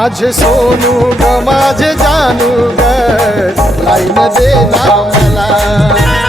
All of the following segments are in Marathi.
माझे सोनू ग माझे जानू ग लाईन दे ना मला.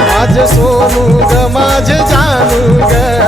माझे सोनू ग माझे जानू ग.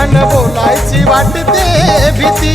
पण बोलायची वाटते भीती.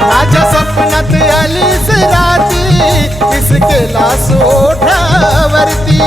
माझ्या स्वप्नात आलीच राती. किस केला सोठावरती.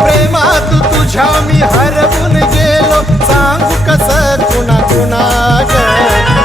प्रेमात तुझ्या मी हरवून गेलो. सांगू कस कुणा कुणा ग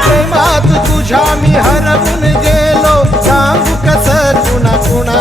प्रेमात तुझ्या मी हरवून गेलो. सांगू कस कुणा कुणा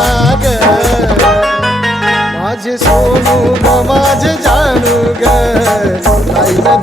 माझे सोनू माझे जाणू ग.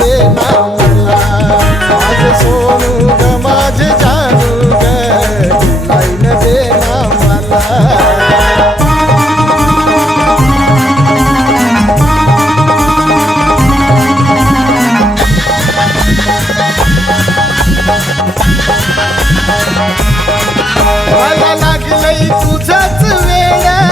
दे ना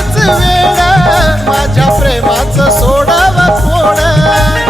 तुझंच वेळ माझ्या प्रेमाचं सोडाव कोण?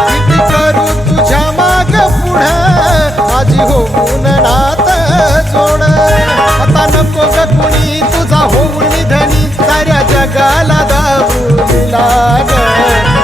किती करू तुझ्या माग पुढं? माझी होऊन नात जोड. आता नको ग कुणी तुझा होऊन निधनी साऱ्या जगाला दाबूला लाग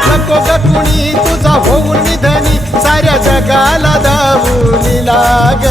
नको ग कुणी तुझा होऊन निधनी साऱ्या जगाला दाबूली लाग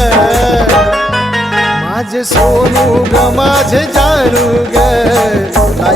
माझे सोनू ग माझे जानू ग.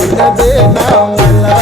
लाईन दे मला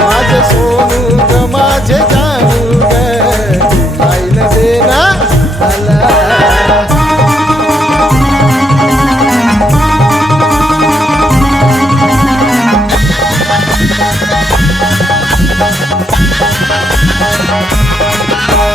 माझे सोनू ग माझे जानू ग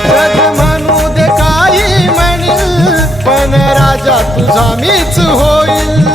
मला म्हणू दे काही म्हणील पण राजा तुझा मीच होईल.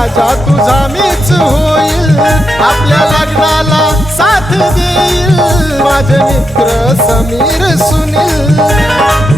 राजा तुझा मीच होईल. आपल्या लग्नाला साथ देईल. माझे मित्र समीर सुनील.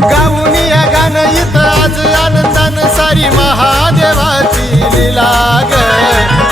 गाऊन या गाणं इथं आज आनंदान सारी महादेवाची लीला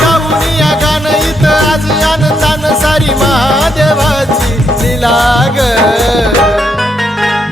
गाऊन या गाणं इथं आज आनंदान सारी महादेवाची लीला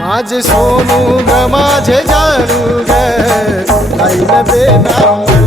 माझे सोनू ग माझे जाणू ग. लाईन दे ना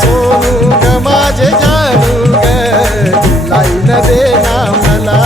सोनू ग माझे जानू ग लाईन दे मला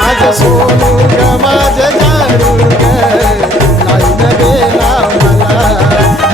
माझे सोनू ग माझे जानू ग लाईन मला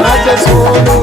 माझे सोनू